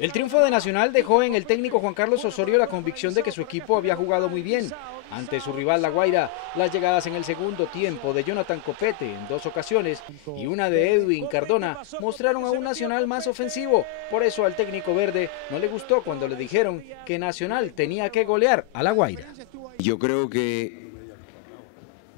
El triunfo de Nacional dejó en el técnico Juan Carlos Osorio la convicción de que su equipo había jugado muy bien. Ante su rival La Guaira, las llegadas en el segundo tiempo de Jonathan Copete en dos ocasiones y una de Edwin Cardona mostraron a un Nacional más ofensivo. Por eso al técnico verde no le gustó cuando le dijeron que Nacional tenía que golear a La Guaira. Yo creo que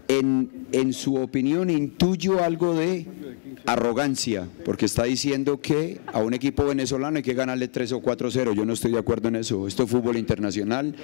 en, en su opinión intuyo algo de arrogancia, porque está diciendo que a un equipo venezolano hay que ganarle 3 o 4-0. Yo no estoy de acuerdo en eso. Esto es fútbol internacional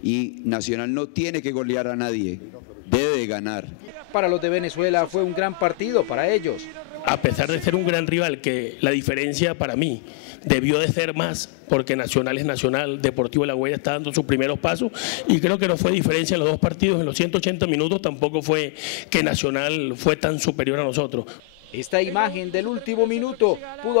y Nacional no tiene que golear a nadie, debe de ganar. Para los de Venezuela fue un gran partido para ellos. A pesar de ser un gran rival, que la diferencia para mí debió de ser más, porque Nacional es Nacional, Deportivo La Huella está dando sus primeros pasos y creo que no fue diferencia en los dos partidos, en los 180 minutos tampoco fue que Nacional fue tan superior a nosotros. Esta imagen del último minuto pudo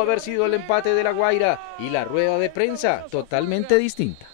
haber sido el empate de La Guaira y la rueda de prensa totalmente distinta.